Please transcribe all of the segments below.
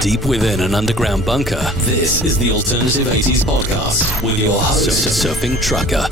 deep within an underground bunker, this is the Alternative 80s Podcast with your host, Surfing Trucker.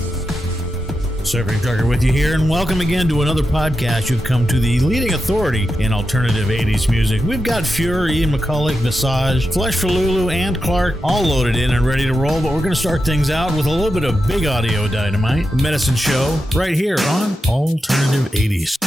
Surfing Trucker with you here, and welcome again to another podcast. You've come to the leading authority in alternative 80s music. We've got Fury, Ian McCulloch, Visage, Flesh for Lulu, and Clark all loaded in and ready to roll, but we're going to start things out with a little bit of big audio dynamite, the medicine show, right here on Alternative 80s.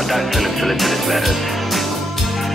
I don't send them solicit letters.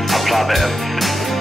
I apply a bit of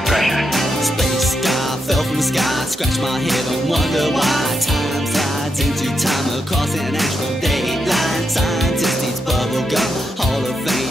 pressure. Space sky fell from the sky, scratch my head and wonder why. Time slides into time across an actual date dateline. Scientist eats bubblegum, Hall of Fame.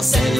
Think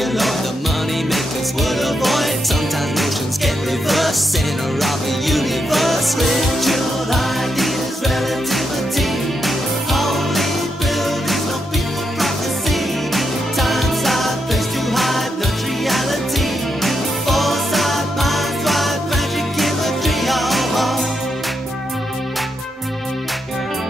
you are?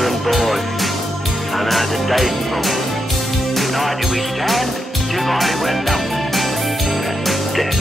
He's an ignorant boy. And out of date United we stand, divided we're numbered. And death,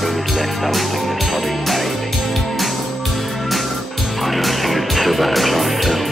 who is left holding the sodding baby. I don't think it's too bad a clientele.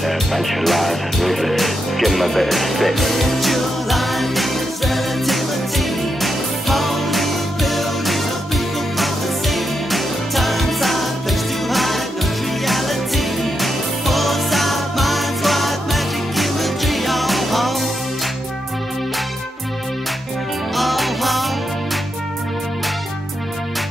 They're a bunch of liars, ruthless. Give them a bit of stick.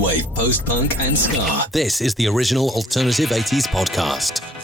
wave post punk and ska. This is the original Alternative 80s podcast.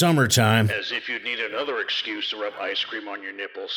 summertime. As if you'd need another excuse to rub ice cream on your nipples.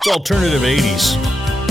It's alternative 80s.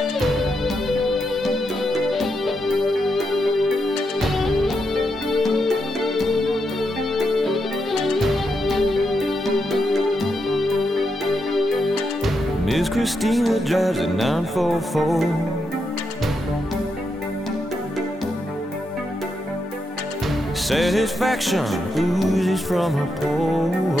A 944. Satisfaction oozes from her pores.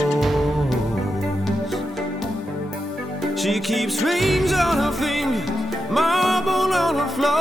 She keeps rings on her fingers, marble on her floor.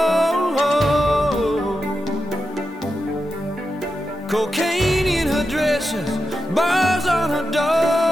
Cocaine in her dresses, bars on her door.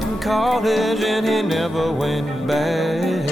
from college and he never went back.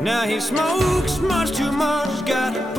Now he smokes much too much, got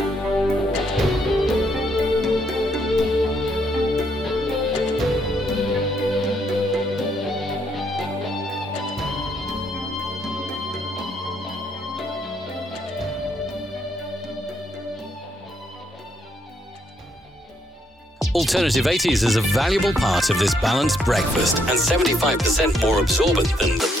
Alternative 80s is a valuable part of this balanced breakfast and 75% more absorbent than the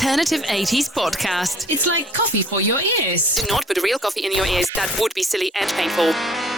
Alternative 80s podcast. It's like coffee for your ears. Not but real coffee in your ears. That would be silly and painful.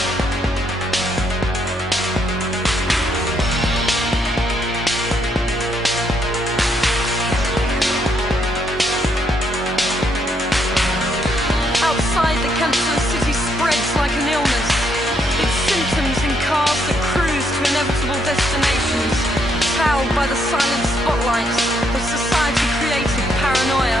By the silent spotlight of society-created paranoia.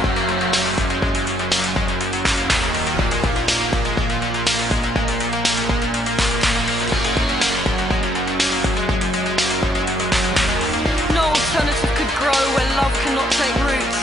No alternative could grow where love cannot take root.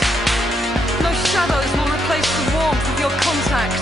No shadows will replace the warmth of your contact.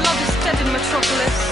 Love is dead in Metropolis.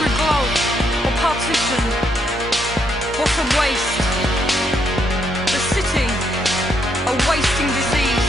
Contact or partition. What a waste. The city, a wasting disease.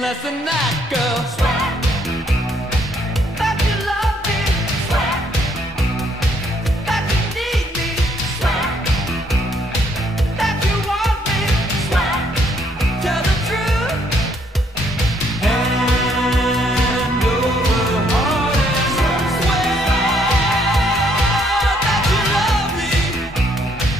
Less than that, girl.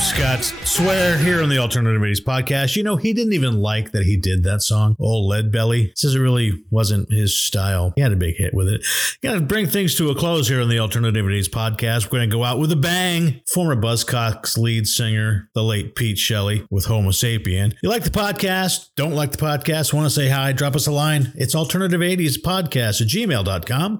Scott's Swear here on the Alternative 80s podcast. You know, he didn't even like that he did that song, Old Lead Belly. Says it really wasn't his style. He had a big hit with it. Gotta bring things to a close here on the Alternative 80s podcast. We're gonna go out with a bang. Former Buzzcocks lead singer, the late Pete Shelley with Homosapien. You like the podcast? Don't like the podcast? Want to say hi? Drop us a line. It's Alternative 80s podcast at gmail.com.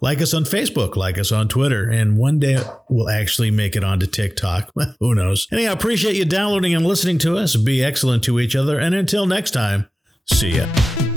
Like us on Facebook, like us on Twitter, and one day we'll actually make it onto TikTok. Who knows? Anyhow, appreciate you downloading and listening to us. Be excellent to each other. And until next time, see ya.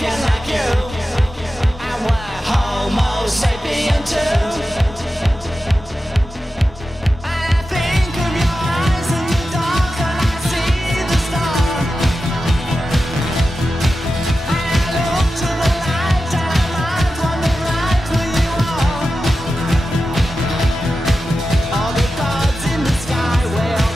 Yes, I can.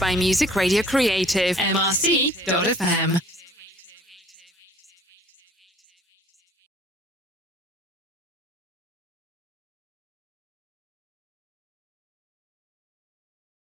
by Music Radio Creative, MRC.fm.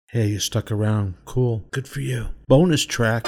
Hey, you stuck around. Cool. Good for you. Bonus track.